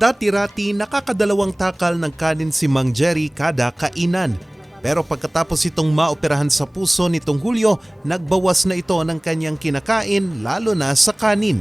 Dati-rati nakakadalawang takal ng kanin si Mang Jerry kada kainan. Pero pagkatapos itong maoperahan sa puso nitong Hulyo, nagbawas na ito ng kanyang kinakain lalo na sa kanin.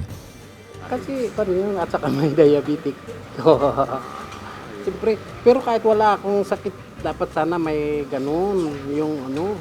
Kasi yun, at saka may diabetic. Siyempre, pero kahit wala akong sakit, dapat sana may ganun, yung ano,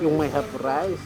yung may half rice.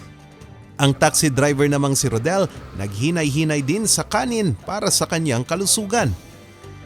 Ang taxi driver namang si Rodel, naghinay-hinay din sa kanin para sa kanyang kalusugan.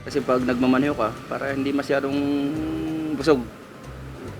Kasi pag nagmamaneho ka, para hindi masyadong busog.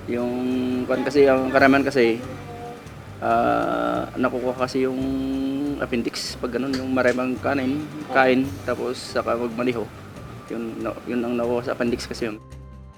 Yung kan kasi ang karamihan kasi ah nakukuha kasi yung appendix pag ganun yung maraming kanin, kain tapos saka magmaneho. Yun, yun ang nakuha sa appendix kasi yun.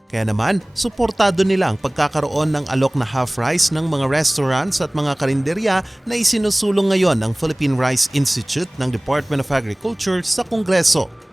Kaya naman, suportado nila ang pagkakaroon ng alok na half rice ng mga restaurants at mga karinderya na isinusulong ngayon ng Philippine Rice Institute ng Department of Agriculture sa Kongreso.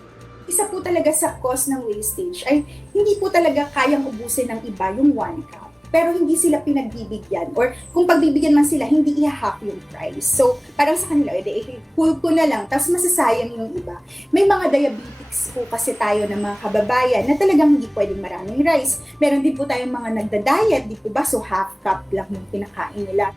Isa po talaga sa cause ng wastage ay hindi po talaga kayang ubusin ng iba yung one cup. Pero hindi sila pinagbibigyan or kung pagbibigyan man sila, hindi i-half yung price. So, parang sa kanila, edi, full ko na lang, tapos masasayang yung iba. May mga diabetics po kasi tayo ng mga kababayan na talagang hindi pwedeng maraming rice. Meron din po tayong mga nagda-diet, di po ba? So, half cup lang yung pinakain nila.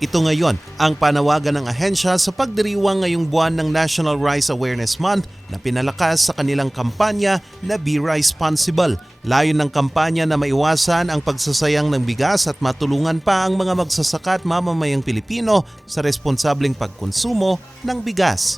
Ito ngayon ang panawagan ng ahensya sa pagdiriwang ngayong buwan ng National Rice Awareness Month na pinalakas sa kanilang kampanya na Be Responsible. Layon ng kampanya na maiwasan ang pagsasayang ng bigas at matulungan pa ang mga magsasaka at mamamayang Pilipino sa responsableng pagkonsumo ng bigas.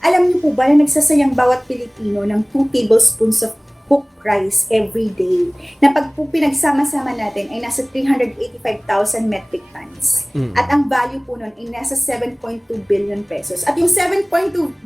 Alam niyo po ba na nagsasayang bawat Pilipino ng 2 tablespoons of cooked rice every day na pag po pinagsama-sama natin ay nasa 385,000 metric tons. Mm. At ang value po nun ay nasa 7.2 billion pesos. At yung 7.2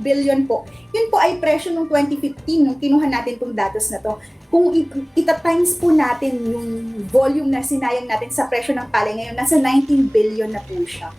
billion po, yun po ay presyo ng 2015 nung kinuha natin tong datos na to. Kung ita-times po natin yung volume na sinayang natin sa presyo ng palay ngayon, nasa 19 billion na po siya.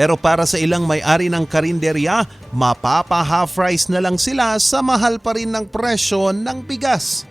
Pero para sa ilang may-ari ng karinderya, mapapa half rice na lang sila sa mahal pa rin ng presyo ng bigas.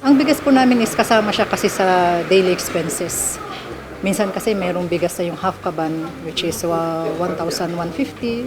Ang bigas po namin is kasama siya kasi sa daily expenses. Minsan kasi merong bigas na yung half kaban which is uh, 1,150.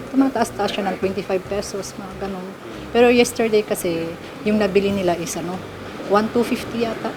Tumataas-taas siya ng 25 pesos, mga ganun. Pero yesterday kasi yung nabili nila is ano, 1,250 yata.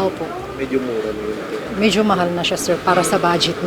Opo. Medyo mura na yun. Medyo mahal na siya sir para sa budget.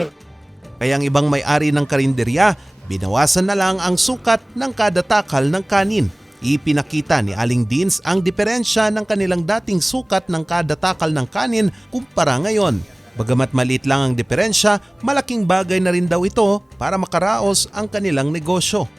Kaya ang ibang may-ari ng karinderya, binawasan na lang ang sukat ng kada takal ng kanin. Ipinakita ni Aling Deans ang diferensya ng kanilang dating sukat ng kada takal ng kanin kumpara ngayon. Bagamat maliit lang ang diferensya, malaking bagay na rin daw ito para makaraos ang kanilang negosyo.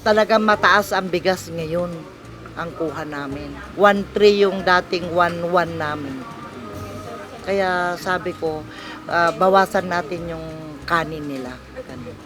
talagang mataas ang bigas ngayon ang kuha namin. 1-3 yung dating 1-1 namin. Kaya sabi ko, ah, bawasan natin yung kanin nila. Ganun.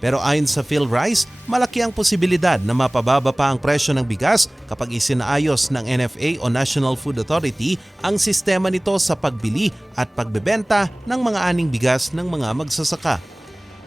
Pero ayon sa Phil Rice, malaki ang posibilidad na mapababa pa ang presyo ng bigas kapag isinaayos ng NFA o National Food Authority ang sistema nito sa pagbili at pagbebenta ng mga aning bigas ng mga magsasaka.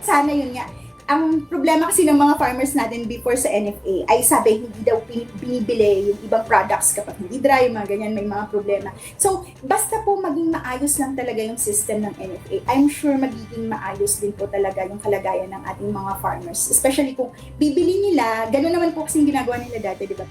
sana yun nga. Ang problema kasi ng mga farmers natin before sa NFA ay sabi hindi daw binibili yung ibang products kapag hindi dry, mga ganyan, may mga problema. So, basta po maging maayos lang talaga yung system ng NFA, I'm sure magiging maayos din po talaga yung kalagayan ng ating mga farmers. Especially kung bibili nila, gano'n naman po kasi ginagawa nila dati, di ba?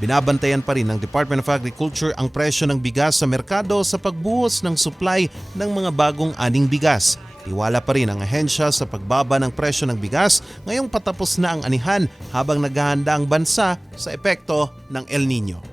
Binabantayan pa rin ng Department of Agriculture ang presyo ng bigas sa merkado sa pagbuhos ng supply ng mga bagong aning bigas. Tiwala pa rin ang ahensya sa pagbaba ng presyo ng bigas ngayong patapos na ang anihan habang naghahanda ang bansa sa epekto ng El Nino.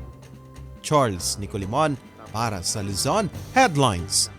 Charles Nicolimon para sa Luzon Headlines.